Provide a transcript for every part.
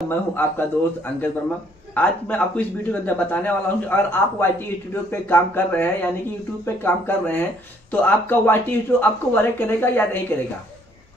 मैं हूँ आपका दोस्त अंकित वर्मा। आज मैं आपको इस वीडियो के अंदर बताने वाला हूँ कि अगर आप वाईटी स्टूडियो पे काम कर रहे हैं, यानी कि यूट्यूब पे काम कर रहे हैं तो आपका वाईटी स्टूडियो आपको वर्क करेगा या नहीं करेगा?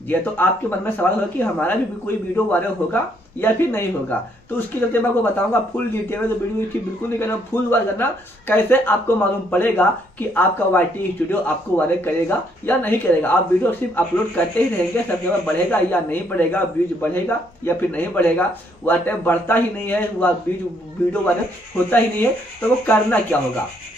ये तो आपके मन में सवाल होगा कि हमारा भी कोई वीडियो वायरल होगा या फिर नहीं होगा। तो उसके चलते मैं आपको बताऊँगा फुल डिटेल में तो वीडियो की बिल्कुल नहीं करना फुल वायर करना, कैसे आपको मालूम पड़ेगा कि आपका वाईटी स्टूडियो आपको वायरल करेगा या नहीं करेगा। आप वीडियो सिर्फ़ अपलोड करते ही रहेंगे सब्सक्राइबर बढ़ेगा या नहीं बढ़ेगा व्यूज़ बढ़ेगा या फिर नहीं बढ़ेगा, वह टाइम बढ़ता ही नहीं है, वह वीडियो वायरल होता ही नहीं है तो वो करना क्या होगा?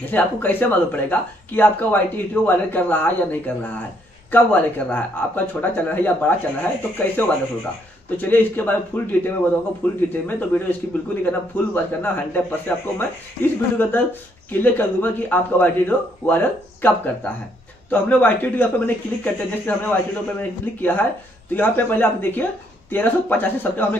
जैसे आपको कैसे मालूम पड़ेगा कि आपका वाईटी स्टूडियो वायरल कर रहा है या नहीं कर रहा है? कब वायरल कर रहा है? आपका छोटा चैनल है या बड़ा चैनल है तो कैसे वायरल होगा? तो चलिए इसके बारे में फुल डिटेल में बताऊँगा, फुल डिटेल में। तो वीडियो इसकी बिल्कुल नहीं करना फुल वर्क करना हंड्रेड परसेंट आपको मैं इस वीडियो के अंदर क्लियर कर दूँगा कि आपका वाई वीडियो वायरल कब करता है। तो हमने वाई यहाँ पे मैंने क्लिक करते हैं जैसे हमने वाई वीडियो पे मैंने क्लिक किया है। तो यहाँ पे पहले आप देखिए, तेरह सौ पचासी सबके हमने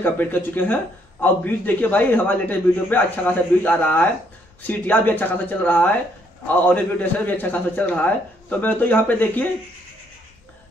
कंप्लीट कर चुके हैं। और व्यूज़ देखिए भाई, हमारे लेटेस्ट वीडियो पे अच्छा खासा व्यूज़ आ रहा है। सीटिया भी अच्छा खासा चल रहा है। और भी अच्छा खासा चल रहा है। तो मैं तो यहाँ पे देखिए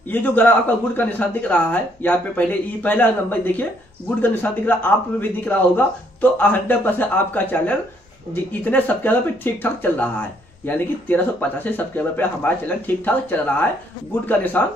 ये जो ग्राफ आपका गुड का निशान दिख रहा है, यहाँ पे पहले, ये पहला नंबर देखिए, गुड का निशान दिख रहा, आप में भी दिख रहा होगा तो हंड्रेड परसेंट आपका चैनल इतने सब्सक्राइबर पे ठीक ठाक चल रहा है। यानी कि तेरह सौ पचासी सब्सक्राइबर पे हमारा चैनल ठीक ठाक चल रहा है, गुड का निशान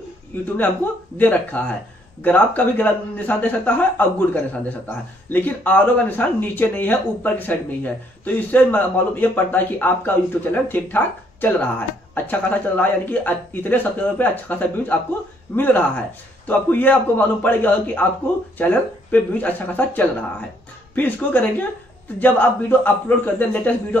यूट्यूब ने हमको दे रखा है। ग्राफ का भी निशान दे सकता है और गुड का निशान दे सकता है। लेकिन आरो का निशान नीचे नहीं है, ऊपर की साइड में ही है। तो इससे मालूम, ये पड़ता है कि आपका यूट्यूब चैनल ठीक ठाक चल रहा है। अच्छा खासा चल रहा है, यानी कि इतने सब्सक्राइबर पे अच्छा खासा व्यूज़ आपको मिल रहा है। तो आपको ये आपको मालूम पड़ गया कि आपको चैनल पे व्यूज़ अच्छा खासा चल रहा है। फिर इसको करेंगे तो जब आप वीडियो अपलोड करते हैं लेटेस्ट वीडियो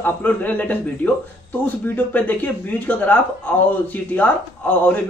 अपलोड करें लेटेस्ट वीडियो तो उस वीडियो पे देखिए व्यूज़ का ग्राफ और सी और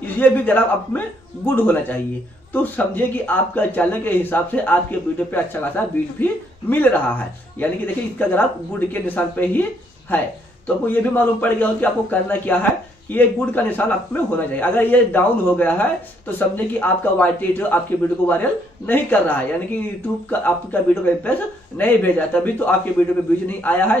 ये भी ग्राफ आप में गुड होना चाहिए। तो समझिए कि आपका चैनल के हिसाब से आपके वीडियो पे अच्छा खासा व्यूज़ भी मिल रहा है। यानी कि देखिए, इसका ग्राफ गुड के निशान पे ही है। तो आपको ये भी मालूम पड़ गया हो कि आपको करना क्या है कि ये गुड का निशान आप में होना चाहिए। अगर ये डाउन हो गया है तो समझे कि आपका वाइट आपके वीडियो को वायरल नहीं कर रहा है। यानी कि यूट्यूब का, आपका वीडियो का इंप्रेस नहीं भेजा तभी तो आपके वीडियो में व्यूज़ नहीं आया है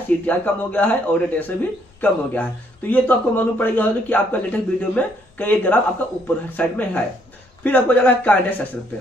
सीटीआर कम हो गया है और से भी कम हो गया है। तो ये तो आपको मालूम पड़ गया होगा कि आपका लेटेस्ट वीडियो में कई ग्राफ आपका ऊपर साइड में है। फिर आपको जाना है कॉन्टेक्ट सेक्शन पे।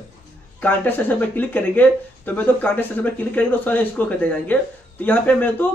कॉन्टेक्ट सेक्शन पे क्लिक करेंगे तो मैं तो कॉन्टेक्ट सेक्शन पे क्लिक करेंगे तो सारे इसको करते जाएँगे। तो यहाँ पे मैं तो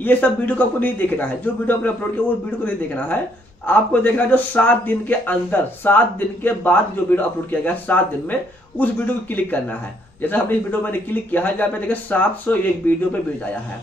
ये सब वीडियो को आपको नहीं देखना है। जो वीडियो आपने अपलोड किया, वो वीडियो को नहीं देखना है। आपको देखना है जो सात दिन के अंदर, सात दिन के बाद जो वीडियो अपलोड किया गया सात दिन में, उस वीडियो को क्लिक करना है। जैसे हमने इस वीडियो में क्लिक किया है, जहाँ पे देखिए सात सौ एक वीडियो पे भेज आया है।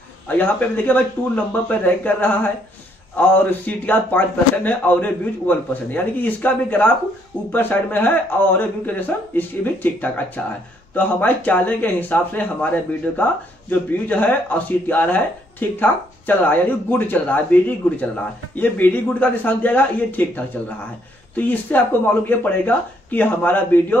और यहाँ पे देखिए, भाई टू नंबर पर रैंक कर रहा है और सी टी आर पाँच परसेंट है और व्यूज़ वन परसेंट यानी कि इसका भी ग्राफ ऊपर साइड में है और व्यू का जैसा, इसकी भी ठीक ठाक अच्छा है। तो हमारे चैनल के हिसाब से हमारे वीडियो का जो व्यूज़ है और सी है ठीक ठाक चल रहा है, यानी गुड चल रहा है वेरी गुड चल रहा है। ये वेरी गुड का निशान दिया गया, ये ठीक ठाक चल रहा है। तो इससे आपको मालूम यह पड़ेगा कि हमारा वीडियो,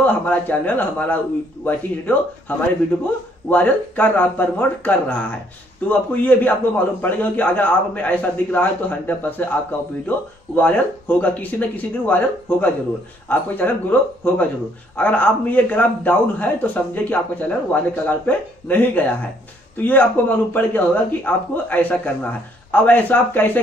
हमारा चैनल, हमारा वाचिंग वीडियो, हमारे वीडियो को वायरल कर रहा, प्रमोट कर रहा है। तो आपको ये भी आपको मालूम पड़ेगा कि अगर आप में ऐसा दिख रहा है तो हंड्रेड परसेंट आपका वीडियो वायरल होगा, किसी न किसी दिन वायरल होगा ज़रूर। आपका चैनल ग्रो होगा ज़रूर। अगर आप में ये ग्राफ डाउन है तो समझे कि आपका चैनल वायरल कगार पे नहीं गया है। तो ये आपको मालूम पड़ गया होगा कि आपको ऐसा करना है। अब ऐसा आप कैसे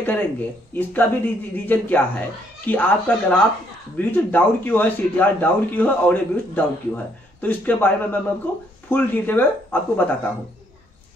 करेंगे? इसका भी रीजन क्या है? कि आपका ग्राफ बीच डाउन क्यों है? सीटीआर डाउन क्यों है? और बीच डाउन क्यों है? तो इसके बारे में मैं आपको फुल डिटेल में आपको बताता हूँ।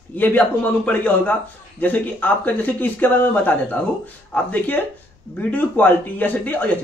ये भी आपको मालूम पड़ गया होगा। जैसे कि आपका, जैसे कि इसके बारे में बता देता हूँ। आप देखिए वीडियो क्वालिटी एस और एच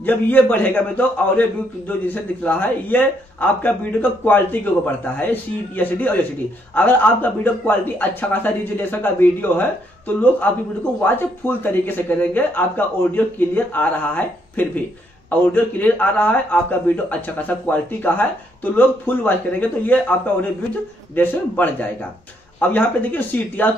जब ये बढ़ेगा मैं तो और जो जैसे दिख रहा है, ये आपका वीडियो का क्वालिटी के ऊपर पड़ता है। सी एस और डी अगर आपका वीडियो क्वालिटी अच्छा खासा रिजोल्यूशन का वीडियो है तो लोग आपकी वीडियो को वॉच फुल तरीके से करेंगे। आपका ऑडियो क्लियर आ रहा है, फिर भी। ऑडियो क्लियर आ रहा है, आपका वीडियो अच्छा खासा क्वालिटी का है तो लोग फुल वॉच करेंगे तो ये आपका ऑडियो व्यूज़ जैसे बढ़ जाएगा। अब यहाँ पे देखिए सीटीआर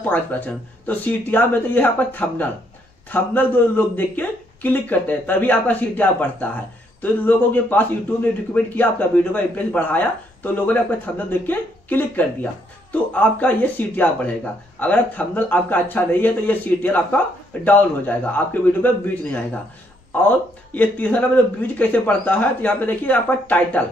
पाँच परसेंट तो सीटीआर में तो ये आपका थमनल थमनल जो लोग देख के क्लिक करते हैं, तभी आपका सीटीआर बढ़ता है। तो लोगों के पास यूट्यूब ने रिकमेंड किया, आपका वीडियो का इंप्रेस बढ़ाया। तो लोगों ने आपका थंबनेल देख के क्लिक कर दिया। तो आपका ये सीटीआर बढ़ेगा। अगर थंबनेल आपका अच्छा नहीं है तो ये सीटीआर आपका डाउन हो जाएगा। आपके वीडियो पे व्यूज़ नहीं आएगा। और ये तीसरा नंबर व्यूज़ कैसे बढ़ता है तो यहाँ पे देखिए आपका टाइटल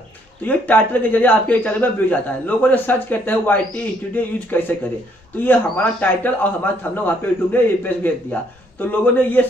तो ये टाइटल के ज़रिए आपके चैनल में व्यूज़ आता है। लोगों ने सर्च करते हैं वाई टी स्टूडियो यूज़ कैसे करे। तो ये हमारा टाइटल और हमारा थंबनेल वहाँ पे यूट्यूब ने भेज दिया। तो लोगों ने ये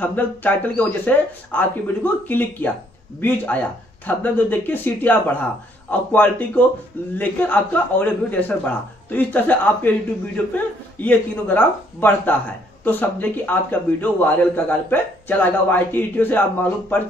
थंबनेल टाइटल की वजह से आपकी वीडियो को क्लिक किया। बीज आया। थंबनेल देख के सीटिया बढ़ा। और क्वालिटी को लेकर आपका ऑडियो ड्यूरेशन बढ़ा। तो इस तरह से आपके यूट्यूब वीडियो पे ये तीनों ग्राफ बढ़ता है। तो समझे कि आपका वीडियो वायरल कगार पे चलागा वाईटी वीडियो से आप मालूम पड़,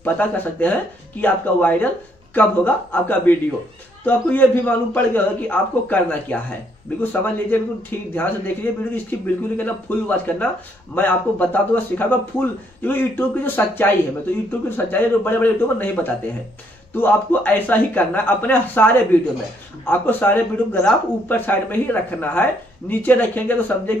पता कर सकते हैं कि आपका वायरल कब होगा आपका वीडियो तो आपको ये भी मालूम पड़ गया होगा कि आपको करना क्या है। बिल्कुल समझ लीजिए, बिल्कुल ठीक ध्यान से देख लीजिए। वीडियो इसकी बिल्कुल नहीं करना, फुल वॉच करना। मैं आपको बता दूँगा, सिखाऊँगा फुल। जो यूट्यूब की जो सच्चाई है, मैं तो यूट्यूब की सच्चाई है, जो बड़े बड़े यूट्यूबर नहीं बताते हैं। तो आपको ऐसा ही करना है अपने सारे वीडियो में। आपको सारे वीडियो ग्राफ ऊपर साइड में ही रखना है। नीचे रखेंगे तो समझे कि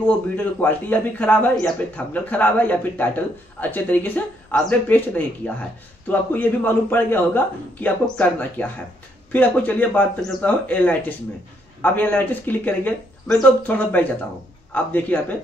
वो वीडियो की क्वालिटी या फिर खराब है, या फिर थंबनेल खराब है, या फिर टाइटल अच्छे तरीके से आपने पेस्ट नहीं किया है। तो आपको ये भी मालूम पड़ गया होगा कि आपको करना क्या है। फिर आपको चलिए बात करता हूँ एलाइटिस में। अब एलाइटिस क्लिक करेंगे। मैं तो थोड़ा सा बैठ जाता हूँ। आप देखिए यहाँ पे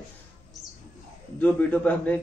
जो वीडियो पे हमने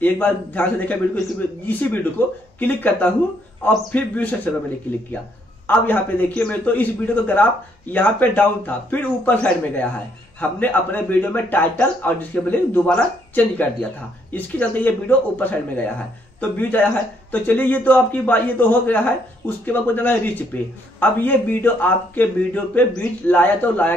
एक बार ध्यान से देखा वीडियो को, इसी वीडियो को क्लिक करता हूँ। और फिर व्यू सेक्शन में मैंने क्लिक किया। अब यहाँ पे देखिए मैं तो इस वीडियो का ग्राफ यहाँ पे डाउन था, फिर ऊपर साइड में गया है। हमने अपने वीडियो में टाइटल और डिस्क्रिप्शन दोबारा चेंज कर दिया था। इसके चलते ये वीडियो ऊपर साइड में गया है। तो व्यूज़ आया है। तो चलिए ये तो आपकी बात, ये तो हो गया है। उसके बाद जाना है रिच पे। अब ये वीडियो आपके वीडियो पे व्यूज़ लाया तो लाया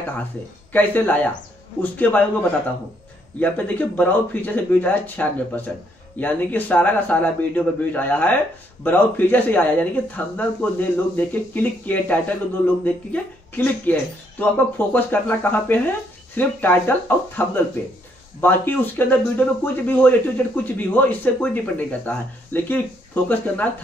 कहाँ से? कैसे लाया? उसके बारे में बताता हूँ। यहाँ पे देखिए ब्राउज फीचर से व्यूज़ आया छियानवे परसेंट यानी कि सारा का सारा वीडियो में व्यूज़ आया है। ब्राउज फीचर से आया यानी कि थंबनेल को दे लोग देख के क्लिक किए टाइटल को दो लोग देख के क्लिक किए। तो आपका फोकस करना कहाँ पे है? सिर्फ़ टाइटल और थंबनेल पे। बाकी उसके अंदर वीडियो में कुछ भी हो ए टू जेड कुछ भी हो, इससे कोई डिपेंड नहीं करता है। लेकिन फोकस करना है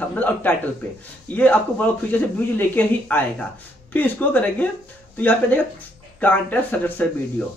थंबनेल और टाइटल पे। ये आपको बड़ा फीचर से व्यूज़ लेके ही आएगा। फिर इसको करेंगे तो यहाँ पे देखिए कॉन्टेंट सजेशन वीडियो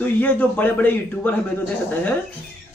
तो ये जो बड़े बड़े यूट्यूबर हमें तो देख सकते हैं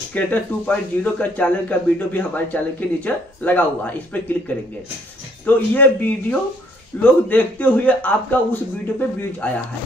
क्रिएटर 2.0 का चैनल का वीडियो भी हमारे चैनल के नीचे लगा हुआ है, इस पर क्लिक करेंगे। तो ये वीडियो लोग देखते हुए आपका उस वीडियो पे व्यूज़ आया है।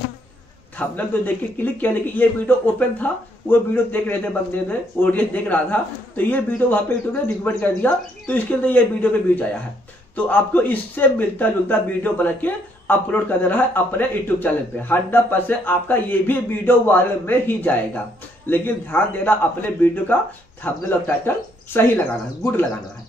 थंबनेल तो देख के क्लिक किया, लेकिन ये वीडियो ओपन था, वो वीडियो देख रहे थे बंदे ने ऑडियंस देख रहा था तो ये वीडियो वहाँ पे यूट्यूब ने रिकमेंड कर दिया तो इसके अंदर ये वीडियो पे व्यूज़ आया है। तो आपको इससे मिलता जुलता वीडियो बना के अपलोड कर देना है अपने यूट्यूब चैनल पे। हंड्रेड परसेंट आपका ये भी वीडियो वायरल में ही जाएगा। लेकिन ध्यान देना, अपने वीडियो का थंबनेल और टाइटल सही लगाना है गुड लगाना है।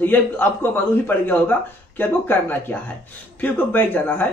तो ये आपको मालूम ही पड़ गया होगा कि आपको करना क्या है। फिर आपको बैक जाना है।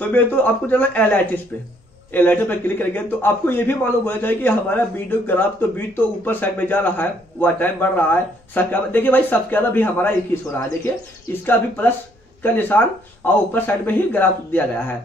तो मैं तो आपको जाना एलाइटिस पे। एलाइटिस पे क्लिक करेंगे तो आपको ये भी मालूम होना चाहिए कि हमारा वीडियो ग्राफ तो बीट तो ऊपर साइड में जा रहा है, वह टाइम बढ़ रहा है सबका देखिए भाई सब्सक्राइबर भी हमारा इक्कीस हो रहा है। देखिए, इसका भी प्लस का निशान और ऊपर साइड में ही ग्राफ दिया गया है।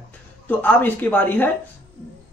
तो अब इसकी बारी है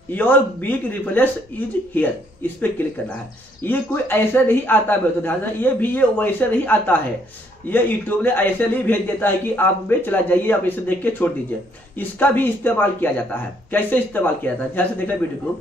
your big replace is here इस पे क्लिक करना है। ये कोई ऐसा नहीं आता है तो ध्यान ये भी ये वैसे नहीं आता है। ये यूट्यूब ने ऐसे नहीं भेज देता है कि आप में चला जाइए, आप इसे देख के छोड़ दीजिए। इसका भी इस्तेमाल किया जाता है। कैसे इस्तेमाल किया जाता है? ध्यान से देखना वीडियो को।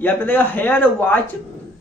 यहाँ पे देखा here watch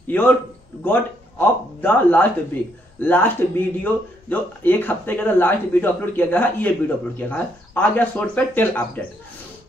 your god of the last week last video जो एक हफ़्ते के अंदर लास्ट वीडियो अपलोड किया गया है, ये वीडियो अपलोड किया गया है। आ गया शॉर्ट पे टेल अपडेट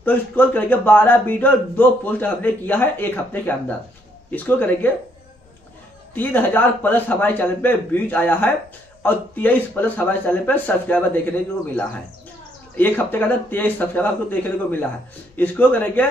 तो स्क्रॉल करेंगे, बारह वीडियो दो पोस्ट हमने किया है एक हफ़्ते के अंदर। इसको करेंगे, तीन हज़ार प्लस हमारे चैनल पे व्यूज़ आया है और तेईस प्लस हमारे चैनल पे सब्सक्राइबर देखने को मिला है। एक हफ़्ते के अंदर तेईस सब्सक्राइबर आपको देखने को मिला है। इसको करेंगे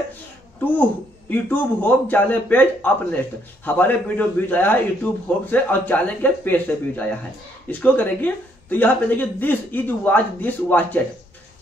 to YouTube home channel page up next हमारे वीडियो व्यूज़ आया है यूट्यूब होम से और चैनल के पेज से व्यूज़ आया है। इसको करेंगे तो यहाँ पे देखिए this is watch this watched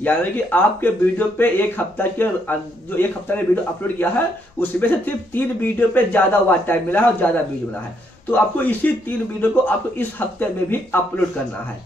यानी कि आपके वीडियो पे एक हफ़्ता के जो एक हफ़्ता ने वीडियो अपलोड किया है उसमें से सिर्फ़ तीन वीडियो पे ज़्यादा वाट टाइम मिला है और ज़्यादा व्यूज़ मिला है। तो आपको इसी तीन वीडियो को आपको इस हफ़्ते में भी अपलोड करना है।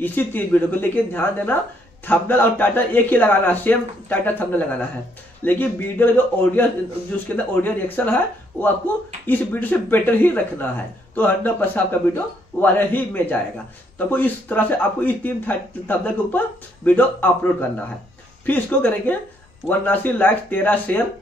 इसी तीन वीडियो को लेकिन ध्यान देना थंबनेल और टाइटल एक ही लगाना है, सेम टाइटल थंबनेल लगाना है। लेकिन वीडियो का जो ऑडियो जो उसके अंदर ऑडियो रिएक्शन है, वो आपको इस वीडियो से बेटर ही रखना है। तो हंड्रेड परसेंट आपका वीडियो वायरल ही में जाएगा। तो आपको इस तरह से आपको इस तीन थंबनेल के ऊपर वीडियो अपलोड करना है। फिर इसको करेंगे उन्नासी लाइक तेरह शेयर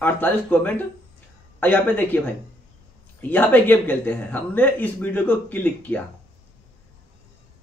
अड़तालीस कॉमेंट यहाँ पे देखिए भाई, यहाँ पे गेम खेलते हैं। हमने इस वीडियो को क्लिक किया।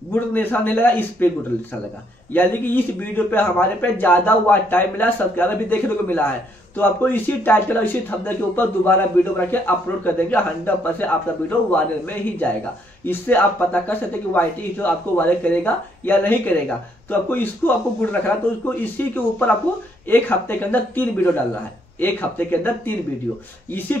गुड निशान नहीं लगा, इस पे गुड निशान लगा। यानी कि इस वीडियो पे हमारे पे ज़्यादा हुआ टाइम मिला, सब्सक्राइबर भी देखने को मिला है। तो आपको इसी टाइटल और इसी थंबनेल के ऊपर दोबारा वीडियो बना के अपलोड कर देंगे हंड्रेड परसेंट आपका वीडियो वायरल में ही जाएगा। इससे आप पता कर सकते कि वाई जो आपको वायरल करेगा या नहीं करेगा। तो आपको इसको, आपको गुड रखना तो उसको इसी के ऊपर आपको एक हफ़्ते के अंदर तीन वीडियो डालना है। एक हफ़्ते के अंदर तीन वीडियो। इसी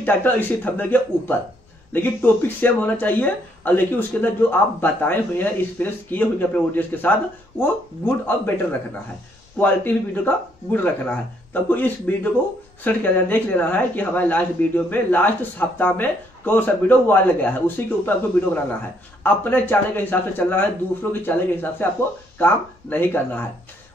टाइटल इसी थंबनेल के ऊपर। लेकिन टॉपिक सेम होना चाहिए। और लेकिन उसके अंदर जो आप बताए हुए हैं एक्सपीरियंस किए हुए अपने ऑडियंस के साथ, वो गुड और बेटर रखना है। क्वालिटी भी वीडियो का गुड रखना है। तो आपको इस वीडियो को सर्च कर देख लेना है कि हमारे लास्ट वीडियो में लास्ट हफ़्ता में कौन सा वीडियो वायरल गया है। उसी के ऊपर आपको वीडियो बनाना है। अपने चैनल के हिसाब से चलना है, दूसरों के चैनल के हिसाब से आपको काम नहीं करना है।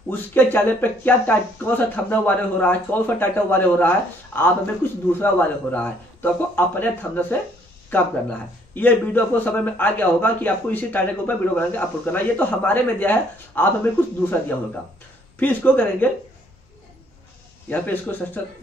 उसके चैनल पे क्या कौन सा थंबनेल वायरल हो रहा है, कौन सा टाइटल वायरल हो रहा है, आप हमें कुछ दूसरा वायरल हो रहा है। तो आपको अपने थंबनेल से काम करना है। ये वीडियो आपको समझ में आ गया होगा कि आपको इसी टाइटल के ऊपर वीडियो बना के अपलोड करना है। ये तो हमारे में दिया है, आप हमें कुछ दूसरा दिया होगा। फिर इसको करेंगे, यहाँ पे इसको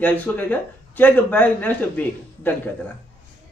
या इसको करेंगे check back next week done कर देना।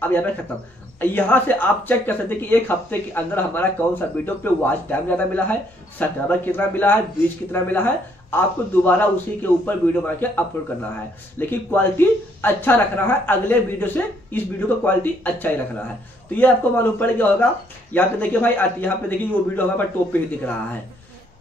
अब यहाँ पे खत्म। यहाँ से आप चेक कर सकते हैं कि एक हफ़्ते के अंदर हमारा कौन सा वीडियो पे वॉच टाइम ज़्यादा मिला है सब्सक्राइबर कितना मिला है व्यूज़ कितना मिला है आपको दोबारा उसी के ऊपर वीडियो बना के अपलोड करना है। लेकिन क्वालिटी अच्छा रखना है। अगले वीडियो से इस वीडियो का क्वालिटी अच्छा ही रखना है। तो ये आपको मालूम पड़ गया होगा। यहाँ पे देखिए भाई यहाँ पे देखिए वो वीडियो हमारे पास टॉप पे ही दिख रहा है।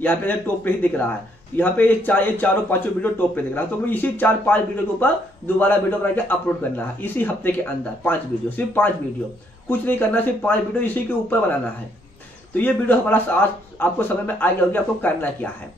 यहाँ पे टॉप पे ही दिख रहा है। यहाँ पे ये चार ये चारों पाँचों वीडियो टॉप पे दिख रहा है। तो इसी चार पाँच वीडियो के ऊपर दोबारा वीडियो बना के अपलोड करना है। इसी हफ़्ते के अंदर, पाँच वीडियो, सिर्फ़ पाँच वीडियो। कुछ नहीं करना, सिर्फ़ पाँच वीडियो इसी के ऊपर बनाना है। तो ये वीडियो हमारा आपको समझ में आ गया होगी आपको करना क्या है।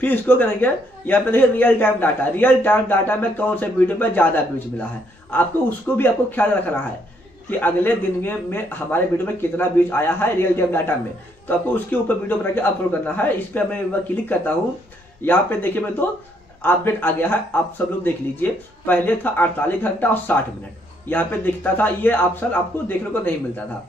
फिर इसको करेंगे, यहाँ पे देखिए real time data real time data में कौन से वीडियो पे ज़्यादा व्यूज़ मिला है? आपको उसको भी आपको ख्याल रखना है कि अगले दिन में हमारे वीडियो में कितना व्यूज़ आया है रियल टाइम डाटा में। तो आपको उसके ऊपर वीडियो बना के अपलोड करना है। इस पर मैं क्लिक करता हूँ। यहाँ पे देखिए मैं तो अपडेट आ गया है। आप सब लोग देख लीजिए। पहले था अड़तालीस घंटा और साठ मिनट। यहाँ पे दिखता था ये ऑप्शन आपको देखने को नहीं मिलता था।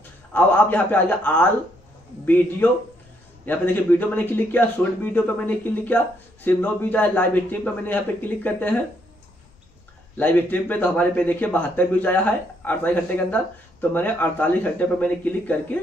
अब आप यहाँ पे आ गया आल वीडियो यहाँ पे देखिए वीडियो मैंने क्लिक किया शोर्ट वीडियो पे मैंने क्लिक किया, सिर्फ़ नो व्यूज़ आया लाइव स्ट्रीम पे मैंने यहाँ पे क्लिक करते हैं। लाइव स्ट्रीम पे तो हमारे पे देखिए बहत्तर व्यूज़ आया है, अड़तालीस घंटे के अंदर। तो मैंने अड़तालीस घंटे पे मैंने क्लिक करके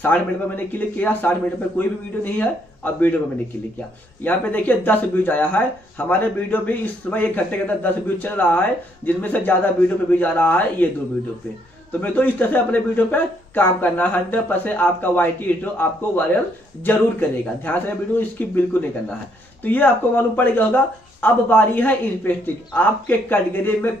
साठ मिनट पे मैंने क्लिक किया, साठ मिनट पे कोई भी वीडियो नहीं है, अब वीडियो पे मैंने क्लिक किया। यहाँ पे देखिए दस व्यूज़ आया है। हमारे वीडियो भी इस समय एक घंटे के अंदर दस व्यूज़ चल रहा है, जिनमें से ज़्यादा वीडियो पे व्यूज़ आ रहा है, ये दो वीडियो पे। तो मैं तो इस तरह से अपने वीडियो पे काम करना, हंड्रेड परसेंट आपका वाई टी आपको वायरल ज़रूर करेगा। ध्यान से वीडियो इसकी बिल्कुल नहीं करना है। तो ये आपको मालूम पड़ गया होगा, अब बारी है इंस्पेस्टिक आपके कैटेगरी में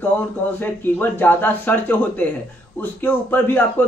कौन कौन से कीवर्ड ज़्यादा सर्च होते हैं, उसके ऊपर भी आपको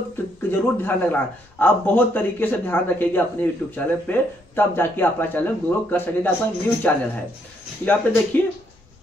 ज़रूर ध्यान रखना आप बहुत तरीके से ध्यान रखेंगे अपने यूट्यूब चैनल पे, तब जाके अपना चैनल ग्रो कर सकेगा, आपका न्यू चैनल है। यहाँ पे देखिए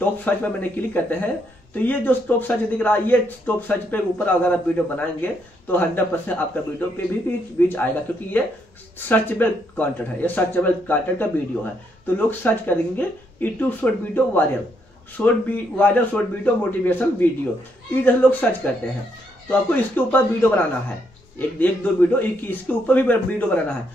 टॉप सर्च पे मैंने क्लिक करते हैं। तो ये जो स्टॉप सर्च दिख रहा है ये टॉप सर्च पे ऊपर अगर आप वीडियो बनाएँगे तो हंड्रेड परसेंट आपका वीडियो पे भी बीच आएगा, क्योंकि ये सर्चेबल कंटेंट है, ये सर्चेबल कंटेंट का वीडियो है। तो लोग सर्च करेंगे YouTube short video viral short viral short video motivation video इधर लोग सर्च करते हैं। तो आपको इसके ऊपर वीडियो बनाना है। एक एक, दो वीडियो एक, इसके ऊपर भी वीडियो बनाना है।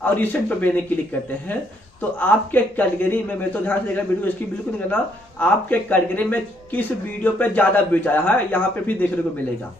और रिसेंट पे मैंने क्लिक करते हैं। तो आपके कैटेगरी में, मैं तो ध्यान से देखा वीडियो इसकी बिल्कुल नहीं करना। आपके कैटेगरी में किस वीडियो पे ज़्यादा व्यूज़ आया है, यहाँ पे भी देखने को मिलेगा,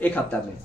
एक हफ़्ता में।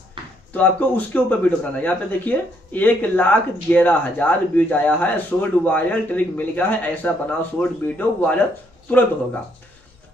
तो आपको उसके ऊपर वीडियो बनाना है। यहाँ पे देखिए, एक लाख ग्यारह हज़ार व्यूज़ आया है शोर्ट वायरल ट्रिक मिल गया है, ऐसा बनाओ शोर्ट वीडियो वायरल तुरंत होगा।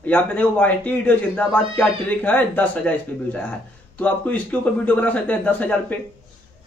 यहाँ पे देखो वाइटी वीडियो जिंदाबाद, क्या ट्रिक है, दस हज़ार इस पे व्यूज़ आया है। तो आपको इसके ऊपर वीडियो बना सकते हैं दस हज़ार पे,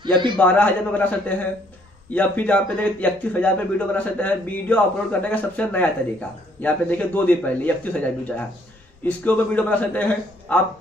या फिर बारह हज़ार में बना सकते हैं। या फिर यहाँ पे देखिए इकतीस हज़ार पे वीडियो बना सकते हैं। वीडियो अपलोड करने का सबसे नया तरीका। यहाँ पे देखिए दो दिन पहले इकतीस हज़ार व्यूज़ आया। इसके ऊपर वीडियो बना सकते हैं। आप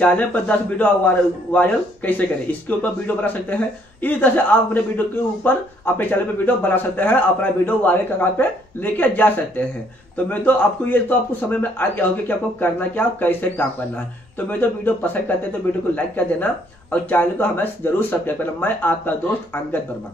चैनल पर दस वीडियो वायरल कैसे करें? इसके ऊपर वीडियो बना सकते हैं। इस तरह से आप अपने वीडियो के ऊपर, अपने चैनल पर वीडियो बना सकते हैं, अपना वीडियो वायरल कगार पे लेके जा सकते हैं। तो मैं तो आपको ये तो आपको समझ में आ गया होगा कि आपको करना क्या, कैसे काम करना है। तो मैं तो वीडियो पसंद करते हैं तो वीडियो को लाइक कर देना और चैनल को हमें ज़रूर सब्सक्राइब करना। मैं आपका दोस्त अंगद वर्मा।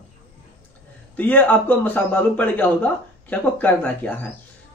तो ये आपको मालूम पड़ गया होगा कि आपको करना क्या है।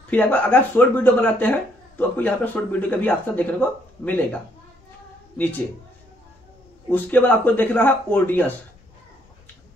फिर अगर शॉर्ट वीडियो बनाते हैं तो आपको यहाँ पर शॉर्ट वीडियो का भी ऑप्शन देखने को मिलेगा। नीचे। उसके बाद आपको देखना है ओडियस।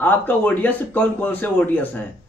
आपका ओडियस कौन कौन से ओडियस हैं?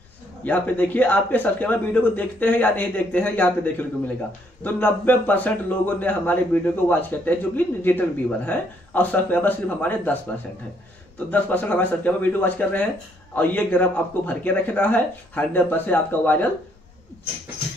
यहाँ पे देखिए, आपके सब्सक्राइबर वीडियो को देखते हैं या नहीं देखते हैं, यहाँ पे देखने को मिलेगा। तो 90 परसेंट लोगों ने हमारे वीडियो को वॉच करते हैं, जो कि रिटर्न व्यूवर है, और सब्सक्राइबर सिर्फ़ हमारे 10 परसेंट है। तो 10 परसेंट हमारे सब्सक्राइबर वीडियो वॉच कर रहे हैं, और ये ग्राफ आपको भर के रखना है हंड्रेड परसेंट आपका वायरल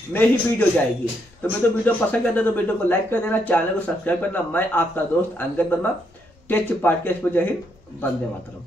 में ही वीडियो जाएगी। तो मेरे तो वीडियो पसंद करते तो वीडियो को लाइक कर देना चैनल को सब्सक्राइब करना। मैं आपका दोस्त अंगद वर्मा, टेस्ट पार्ट के इस जय हिंद। बंदे मातरम।